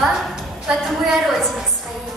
Едва подумаю о родине своей,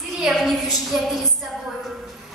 Деревню вижу я перед собой,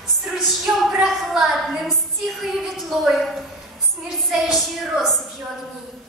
С ручьем прохладным, с тихою ветлою, С мерцающей россыпью огней.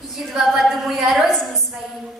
Едва подумаю о родине своей,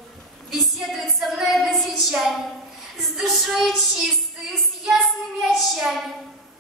Беседуют со мной односельчане, С душою чистую, с ясными очами.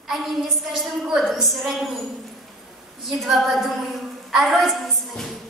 Они мне с каждым годом все родней. Едва подумаю о родине своей,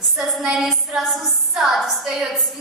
В сознании сразу сад встает цветущий,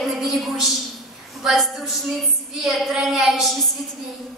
заветно берегущий, Воздушный цвет, роняющий с ветвей.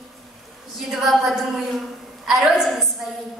Едва подумаю о родине своей,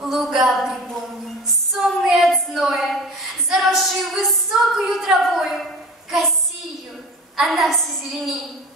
Луга припомню, сонные от зноя, Заросшие высокую травою, Косию, она все зеленей.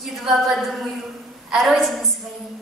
Едва подумаю о родине своей,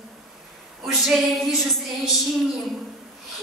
Уже я вижу зреющее небо,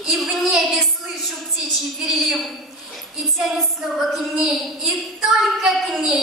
И в небе слышу птичьи переливы, и тянет снова к ней, и только к ней.